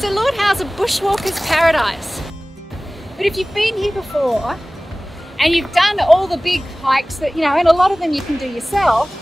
So Lord Howe's a bushwalker's paradise. But if you've been here before and you've done all the big hikes that, you know, and a lot of them you can do yourself,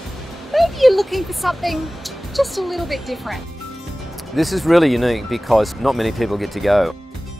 maybe you're looking for something just a little bit different. This is really unique because not many people get to go.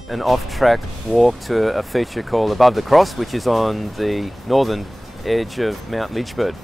An off-track walk to a feature called Above the Cross, which is on the northern edge of Mount Lidgbird.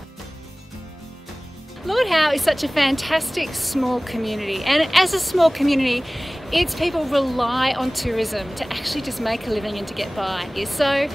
Lord Howe is such a fantastic small community and as a small community its people rely on tourism to actually just make a living and to get by. So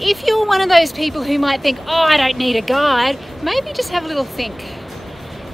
if you're one of those people who might think, oh I don't need a guide, maybe just have a little think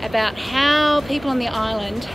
about how people on the island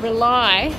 rely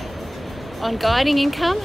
on guiding income,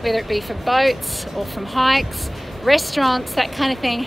whether it be for boats or from hikes, restaurants, that kind of thing,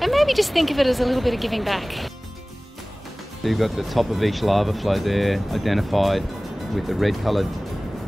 and maybe just think of it as a little bit of giving back. You've got the top of each lava flow there identified with the red coloured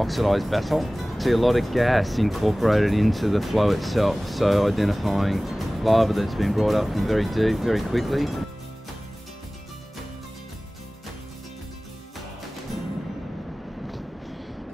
oxidised basalt. See a lot of gas incorporated into the flow itself, so identifying lava that's been brought up from very deep very quickly.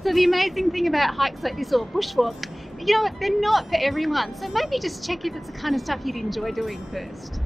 So the amazing thing about hikes like this or bushwalks, you know what, they're not for everyone. So maybe just check if it's the kind of stuff you'd enjoy doing first.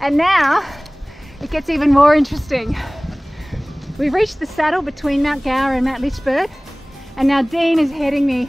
And now it gets even more interesting. We've reached the saddle between Mount Gower and Mount Lidgbird and now Dean is heading me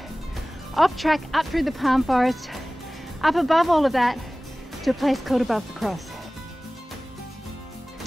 off track up through the palm forest, up above all of that to a place called Above the Cross.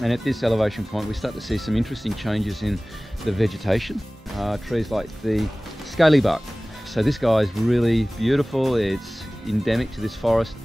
And at this elevation point we start to see some interesting changes in the vegetation. Uh, trees like the scaly bark. So this guy is really beautiful, it's endemic to this forest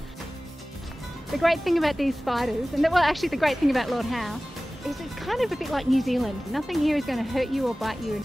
the great thing about these spiders, and the, well actually the great thing about Lord Howe, is it's kind of a bit like New Zealand. Nothing here is going to hurt you or bite you.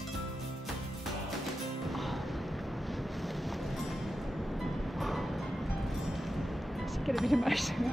Just get a bit emotional.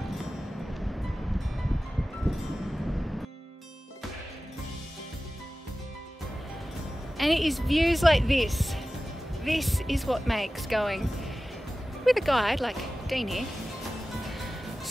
And it is views like this. This is what makes going with a guide like Dean here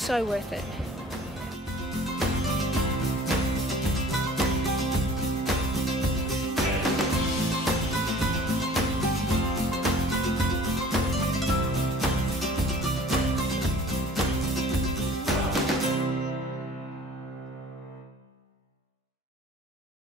so worth it.